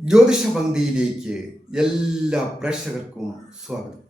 ജ്യോതിഷ പങ്ക്തിയിലേക്ക് എല്ലാ പ്രേക്ഷകർക്കും സ്വാഗതം.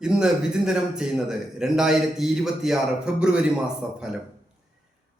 ഇന്ന് വിചിന്തനം ചെയ്യുന്നത് രണ്ടായിരത്തി ഇരുപത്തിയാറ് ഫെബ്രുവരി മാസ ഫലം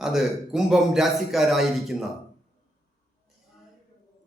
അത് കുംഭം രാശിക്കാരായിരിക്കുന്ന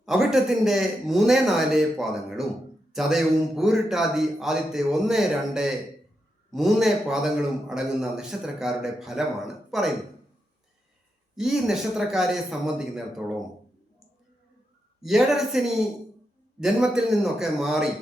അവിട്ടത്തിന്റെ മൂന്ന് നാല് പാദങ്ങളും ചതയവും പൂരിട്ടാതി ആദ്യത്തെ ഒന്ന് രണ്ട് മൂന്ന് പാദങ്ങളും അടങ്ങുന്ന നക്ഷത്രക്കാരുടെ ഫലമാണ് പറയുന്നത്. ഈ നക്ഷത്രക്കാരെ സംബന്ധിക്കുന്നിടത്തോളം ഏഴരശനി ജന്മത്തിൽ നിന്നൊക്കെ മാറി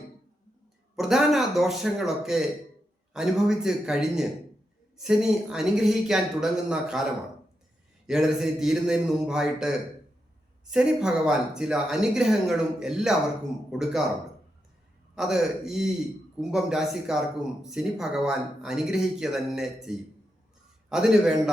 പ്രധാന ദോഷങ്ങളൊക്കെ അനുഭവിച്ച് കഴിഞ്ഞ് ശനി അനുഗ്രഹിക്കാൻ തുടങ്ങുന്ന കാലമാണ്. ഏഴരശനി തീരുന്നതിന് മുമ്പായിട്ട് ശനി ഭഗവാൻ ചില അനുഗ്രഹങ്ങളും എല്ലാവർക്കും കൊടുക്കാറുണ്ട്. അത് ഈ കുംഭം രാശിക്കാർക്കും ശനി ഭഗവാൻ അനുഗ്രഹിക്കുക തന്നെ ചെയ്യും. അതിനു വേണ്ട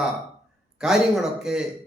കാര്യങ്ങളൊക്കെ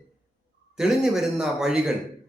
തെളിഞ്ഞു വരുന്ന വഴികൾ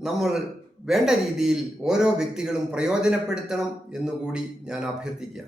നമ്മൾ വേണ്ട രീതിയിൽ ഓരോ വ്യക്തികളും പ്രയോജനപ്പെടുത്തണം എന്നുകൂടി ഞാൻ അഭ്യർത്ഥിക്കുക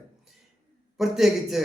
പ്രത്യേകിച്ച്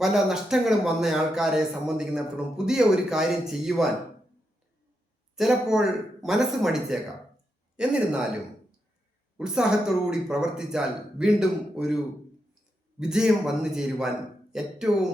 പല നഷ്ടങ്ങളും വന്ന ആൾക്കാരെ സംബന്ധിക്കുന്നിടത്തോളം പുതിയ ഒരു കാര്യം ചെയ്യുവാൻ ചിലപ്പോൾ മനസ്സ് മടിച്ചേക്കാം. എന്നിരുന്നാലും ഉത്സാഹത്തോടുകൂടി പ്രവർത്തിച്ചാൽ വീണ്ടും ഒരു വിജയം വന്നു ചേരുവാൻ ഏറ്റവും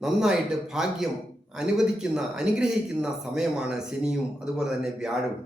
നന്നായിട്ട് ഭാഗ്യം അനുവദിക്കുന്ന അനുഗ്രഹിക്കുന്ന സമയമാണ് ശനിയും അതുപോലെ തന്നെ വ്യാഴവും.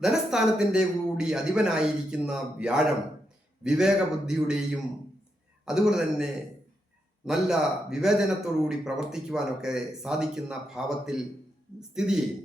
ധനസ്ഥാനത്തിന്റെ കൂടി അധിപനായിരിക്കുന്ന വ്യാഴം വിവേകബുദ്ധിയുടെയും അതുപോലെ തന്നെ നല്ല വിവേചനത്തോടുകൂടി പ്രവർത്തിക്കുവാനൊക്കെ സാധിക്കുന്ന ഭാവത്തിൽ സ്ഥിതി ചെയ്യും.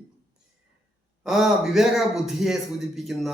ആ വിവേക ബുദ്ധിയെ സൂചിപ്പിക്കുന്ന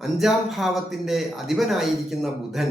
അഞ്ചാം ഭാവത്തിന്റെ അധിപനായിരിക്കുന്ന ബുധൻ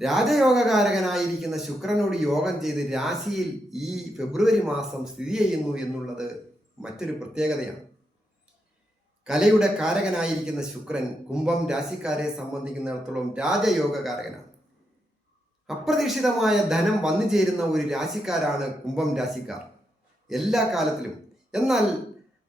രാജയോഗകാരകനായിരിക്കുന്ന ശുക്രനോട് യോഗം ചെയ്ത് രാശിയിൽ ഈ ഫെബ്രുവരി മാസം സ്ഥിതി ചെയ്യുന്നു എന്നുള്ളത് മറ്റൊരു പ്രത്യേകതയാണ്. കലയുടെ കാരകനായിരിക്കുന്ന ശുക്രൻ കുംഭം രാശിക്കാരെ സംബന്ധിക്കുന്നിടത്തോളം രാജയോഗകാരകനാണ്. അപ്രതീക്ഷിതമായ ധനം വന്നു ചേരുന്ന ഒരു രാശിക്കാരാണ് കുംഭം രാശിക്കാർ. എല്ലാ കാലത്തിലും. എന്നാൽ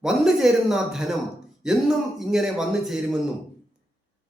വന്നു ചേരുന്ന ധനം എന്നും ഇങ്ങനെ വന്നു ചേരുമെന്നും.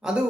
അത്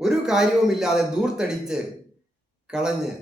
ഒരു കാര്യവുമില്ലാതെ ദൂർത്തടിച്ച് കളഞ്ഞ്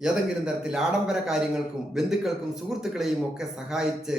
ഏതെങ്കിലും തരത്തിൽ ആഡംബര കാര്യങ്ങൾക്കും ബന്ധുക്കൾക്കും സുഹൃത്തുക്കളെയും ഒക്കെ സഹായിച്ച്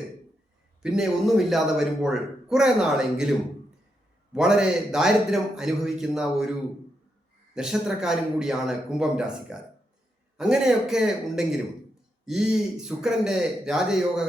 പിന്നെ ഒന്നുമില്ലാതെ വരുമ്പോൾ കുറേ നാളെങ്കിലും വളരെ ദാരിദ്ര്യം അനുഭവിക്കുന്ന ഒരു നക്ഷത്രക്കാരും കൂടിയാണ് കുംഭം രാശിക്കാർ. അങ്ങനെയൊക്കെ ഉണ്ടെങ്കിലും ഈ ശുക്രന്റെ രാജയോഗ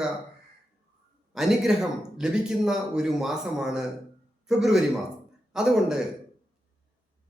അനുഗ്രഹം ലഭിക്കുന്ന ഒരു മാസമാണ് ഫെബ്രുവരി മാസം. അതുകൊണ്ട്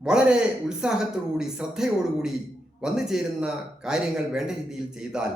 വളരെ ഉത്സാഹത്തോടുകൂടി ശ്രദ്ധയോടുകൂടി വന്നു ചേരുന്ന കാര്യങ്ങൾ വേണ്ട രീതിയിൽ ചെയ്താൽ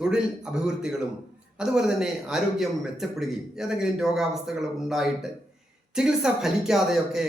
തൊഴിൽ അഭിവൃദ്ധികളും അതുപോലെ തന്നെ ആരോഗ്യം മെച്ചപ്പെടുകയും ഏതെങ്കിലും രോഗാവസ്ഥകൾ ഉണ്ടായിട്ട് ചികിത്സ ഫലിക്കാതെയൊക്കെ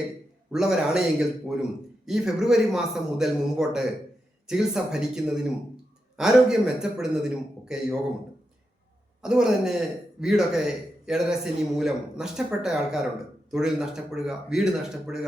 ഉള്ളവരാണ് എങ്കിൽ പോലും ഈ ഫെബ്രുവരി മാസം മുതൽ മുമ്പോട്ട് ചികിത്സ ഫലിക്കുന്നതിനും ആരോഗ്യം മെച്ചപ്പെടുന്നതിനും ഒക്കെ യോഗമുണ്ട്. അതുപോലെ തന്നെ വീടൊക്കെ ഏഴരശനി മൂലം നഷ്ടപ്പെട്ട ആൾക്കാരുണ്ട്. തൊഴിൽ നഷ്ടപ്പെടുക വീട് നഷ്ടപ്പെടുക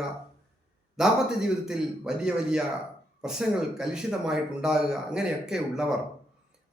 ദാമ്പത്യ ജീവിതത്തിൽ വലിയ വലിയ പ്രശ്നങ്ങൾ കലുഷിതമായിട്ടുണ്ടാകുക അങ്ങനെയൊക്കെ ഉള്ളവർ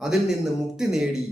അതിൽ നിന്ന് മുക്തി നേടി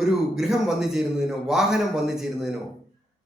ഒരു ഗൃഹം വന്നു ചേരുന്നതിനോ വാഹനം വന്നു ചേരുന്നതിനോ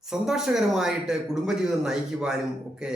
സന്തോഷകരമായിട്ട് കുടുംബജീവിതം നയിക്കുവാനും ഒക്കെ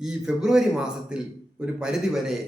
ഈ ഫെബ്രുവരി മാസത്തിൽ ഒരു പരിധിവരെ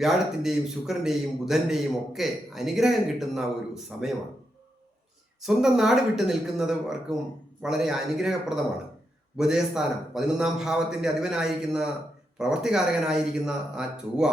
വ്യാഴത്തിന്റെയും ശുക്രന്റെയും ബുധന്റെയും ഒക്കെ അനുഗ്രഹം കിട്ടുന്ന ഒരു സമയമാണ്. സ്വന്തം നാട് വിട്ടു നിൽക്കുന്നവർക്കും വളരെ അനുഗ്രഹപ്രദമാണ്. ഉപദേശസ്ഥാനം പതിനൊന്നാം ഭാവത്തിന്റെ അധിപനായിരിക്കുന്ന പ്രവർത്തികാരകനായിരിക്കുന്ന ആ ചൊവ്വ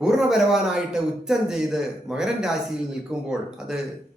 പൂർണപരവാനായിട്ട് ഉച്ചം ചെയ്ത് മകരൻ രാശിയിൽ നിൽക്കുമ്പോൾ അത്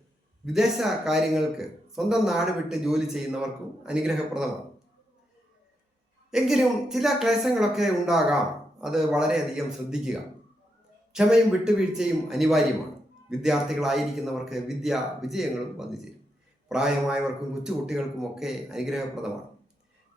വിദേശ കാര്യങ്ങൾക്ക് സ്വന്തം നാട് വിട്ട് ജോലി ചെയ്യുന്നവർക്കും അനുഗ്രഹപ്രദമാണ്. എങ്കിലും ചില ക്ലേശങ്ങളൊക്കെ ഉണ്ടാകാം. അത് വളരെയധികം ശ്രദ്ധിക്കുക. ക്ഷമയും വിട്ടുവീഴ്ചയും അനിവാര്യമാണ്. വിദ്യാർത്ഥികളായിരിക്കുന്നവർക്ക് വിദ്യ വിജയങ്ങളും വന്നു ചേരും പ്രായമായവർക്കും കൊച്ചുകുട്ടികൾക്കും ഒക്കെ അനുഗ്രഹപ്രദമാണ്.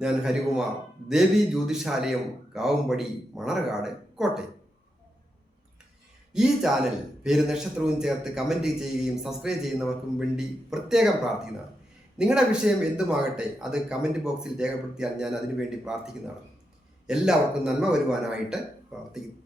ഞാൻ ഹരികുമാർ ദേവി ജ്യോതിഷാലയം കാവുംപടി മണർകാട് കോട്ടയം. ഈ ചാനൽ പേര് നക്ഷത്രവും ചേർത്ത് കമന്റ് ചെയ്യുകയും സബ്സ്ക്രൈബ് ചെയ്യുന്നവർക്കും വേണ്ടി പ്രത്യേകം പ്രാർത്ഥിക്കുന്നതാണ്. നിങ്ങളുടെ വിഷയം എന്തുമാകട്ടെ അത് കമന്റ് ബോക്സിൽ രേഖപ്പെടുത്തിയാൽ ഞാൻ അതിനുവേണ്ടി പ്രാർത്ഥിക്കുന്നതാണ്. എല്ലാവർക്കും നന്മ വരുവാനായിട്ട് പ്രാർത്ഥിക്കുന്നു.